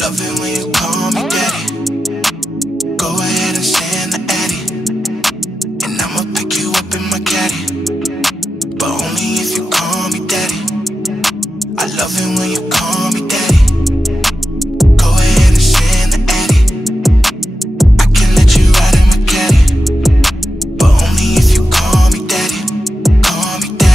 Love it when you call me daddy. Go ahead and send the addy. And I'ma pick you up in my caddy. But only if you call me daddy. I love it when you call me daddy.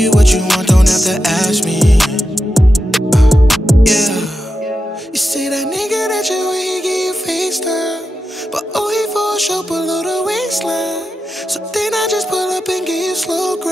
You what you want, don't have to ask me. Yeah. You say that nigga that you with, he give you FaceTime. But oh, he fall short below the waistline. So then I just pull up and give you slow grind.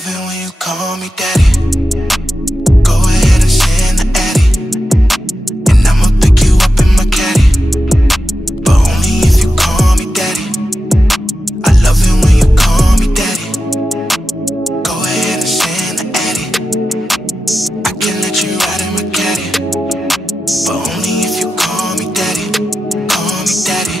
Daddy.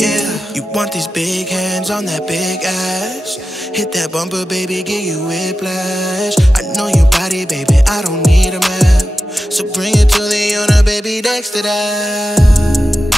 Yeah. You want these big hands on that big ass. Hit that bumper, baby, give you a whiplash. I know your body, baby, I don't need a map. So bring it to the owner, baby, next to that.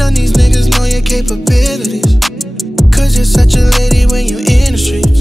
None these niggas know your capabilities. Cause you're such a lady when you're in the streets.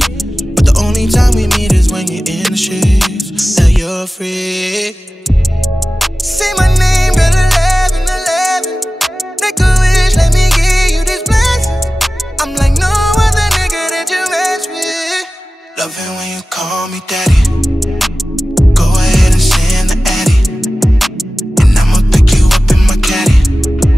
But the only time we meet is when you're in the streets. Now you're free. Call me daddy.